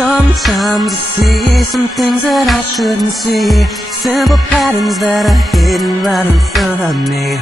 Sometimes I see some things that I shouldn't see. Simple patterns that are hidden right in front of me.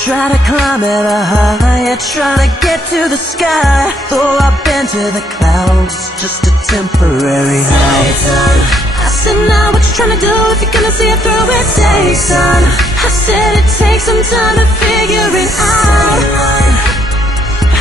Try to climb ever higher, try to get to the sky. Though I've been to the clouds, just a temporary high I said now what you trying to do if you're gonna see it through it takes time I said it takes some time to figure it out.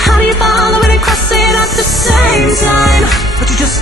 How do you follow it and cross it at the same time? But you just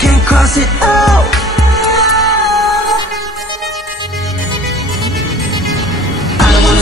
can't cross it, oh.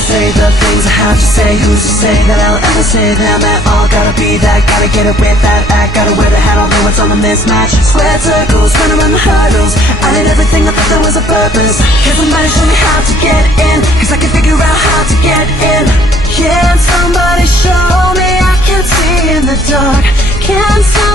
Say the things I have to say. Who's to say that I'll ever say them at all? Gotta be that, gotta get it with that act. Gotta wear the hat, although it's on a mismatch. Square circles, run around the hurdles. I did everything, I thought there was a purpose. Can somebody show me how to get in? Cause I can figure out how to get in. Can somebody show me? I can see in the dark? Can somebody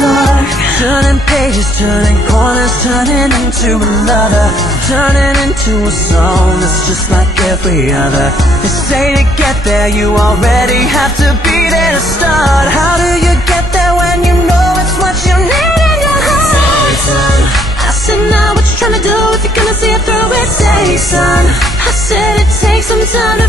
dark? Turning pages, turning corners, turning into another. Turning into a song that's just like every other. They say to get there you already have to be there to start. How do you get there when you know it's what you need in your heart? Son, I said now what you trying to do if you're gonna see it through it? Takes time I said it takes some time to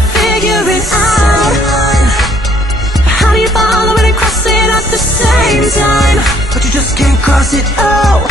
figure it out. How do you follow it But you just can't cross it, oh.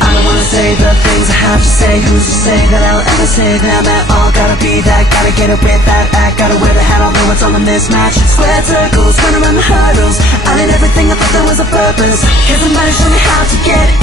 I don't wanna say the things I have to say. Who's to say that I'll ever say them at all? Gotta be that, gotta get it with that act. Gotta wear the hat. Although it's on a mismatch. Square circles, run around the hurdles. I did everything, I thought there was a purpose. Can somebody show me how to get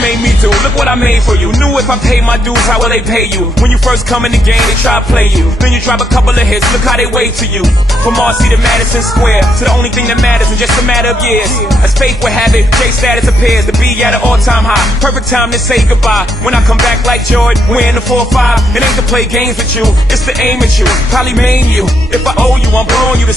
made me do, what I made for you. Knew if I paid my dues, how will they pay you? When you first come in the game, they try to play you. Then you drop a couple of hits, look how they wait to you. From Marcy to Madison Square To the only thing that matters in just a matter of years. As fate would have it, J status appears To be at an all-time high. Perfect time to say goodbye. When I come back like Jordan, wearing the 4-5 It ain't to play games with you, it's to aim at you Probably maim you. If I owe you, I'm blowing you to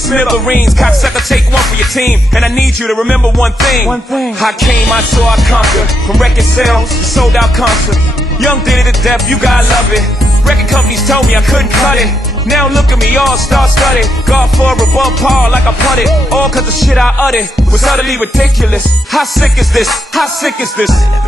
smithereens. Cocksucker, take one for your team. And I need you to remember one thing, one thing. I came, I saw, I conquered. From record sales to sold out concerts. Young did it to death, you gotta love it. Record companies told me I couldn't cut it. Now look at me, all star studded. God for above par like I putted. All cause the shit I uttered was utterly ridiculous. How sick is this? How sick is this? I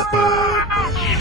a bird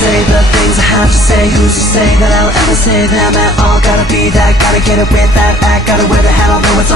say the things I have to say Who's to say that I'll ever say them at all Gotta be that, gotta get it with that act Gotta wear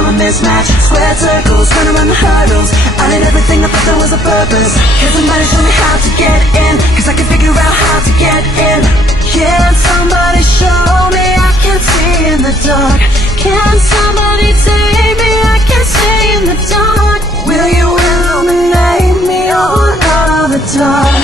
I'm a mismatch Square circles, gonna run the hurdles I did everything I thought there was a purpose Can somebody show me how to get in? Cause I can figure out how to get in Can somebody show me I can see in the dark? Can somebody take me? I can see in the dark Will you illuminate me all out of the dark?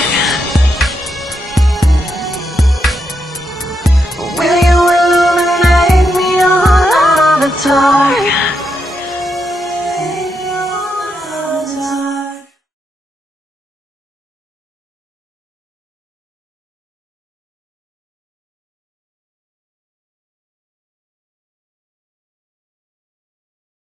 Will you illuminate me all out of the dark?